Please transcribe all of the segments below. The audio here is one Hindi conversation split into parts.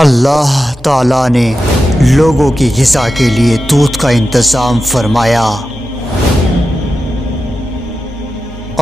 अल्लाह ताला ने लोगों की हिस्सा के लिए दूध का इंतज़ाम फरमाया।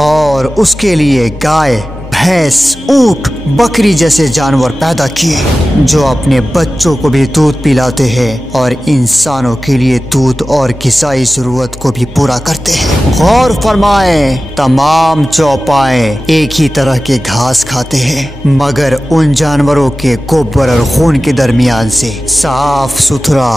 और उसके लिए गाय, भैंस, ऊँट बकरी जैसे जानवर पैदा किए, जो अपने बच्चों को भी दूध पिलाते हैं और इंसानों के लिए दूध और किसाई ज़रूरत को भी पूरा करते हैं। गौर फरमाए, तमाम चौपाए एक ही तरह के घास खाते हैं, मगर उन जानवरों के गोबर और खून के दरमियान से साफ़ सुथरा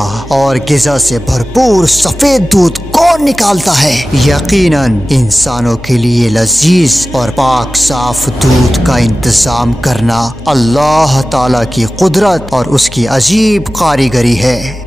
और गिजा से भरपूर सफ़ेद दूध कौन निकालता है? यकीनन इंसानों के लिए लजीज और पाक साफ़ दूध का इंतज़ाम करना अल्लाह ताला की कुदरत और उसकी अजीब कारीगरी है।